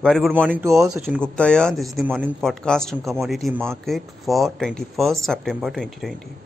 Very good morning to all. Sachin Gupta here. This is the morning podcast on commodity market for 21st September 2020.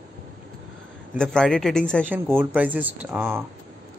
In the Friday trading session, gold prices uh,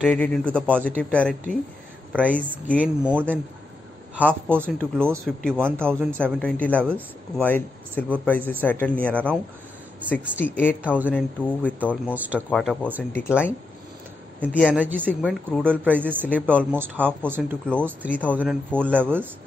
traded into the positive territory. Price gained more than half percent to close 51,720 levels, while silver prices settled near around 68,002 with almost a quarter percent decline. In the energy segment, crude oil prices slipped almost half percent to close 3004 levels.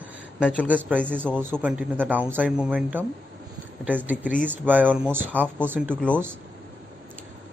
Natural gas prices also continue the downside momentum. It has decreased by almost half percent to close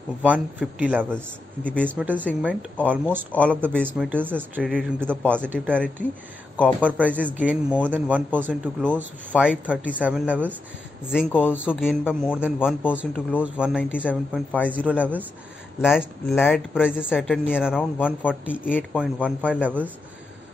150 levels. The base metal segment, almost all of the base metals has traded into the positive territory. Copper prices gained more than 1% to close 537 levels. Zinc also gained by more than 1% to close 197.50 levels. Last lead prices settled near around 148.15 levels,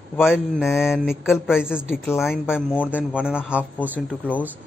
while nickel prices declined by more than 1.5% to close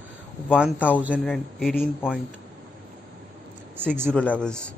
1018.60 levels.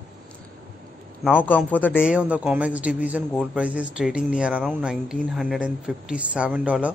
Now come for the day on the COMEX division. Gold prices trading near around $1957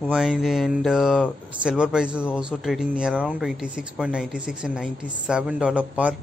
while and uh, silver prices also trading near around 26.96 and 97 dollar per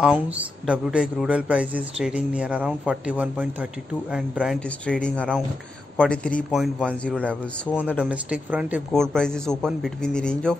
ounce. WTI crude oil prices trading near around 41.32 and Brent is trading around 43.10 levels. So on the domestic front, if gold prices open between the range of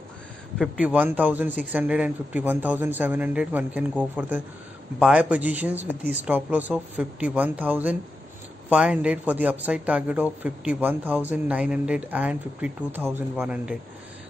51,600 and 51,700, one can go for the buy positions with the stop loss of 51,500 for the upside target of 51,900 and 52,100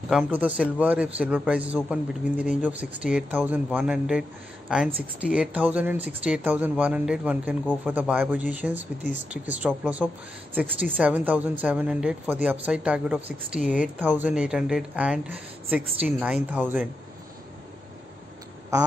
come to the silver if silver price is open between the range of 68100 and 68000 and 68100 one can go for the buy positions with the strict stop loss of 67700 for the upside target of 68800 and 69000 uh,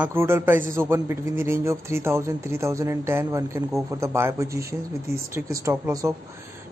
crude oil prices open between the range of 3000 3010 one can go for the buy positions with the strict stop loss of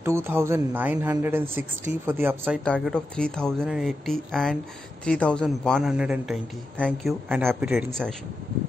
2960 for the upside target of 3080 and 3120 thank you and happy trading session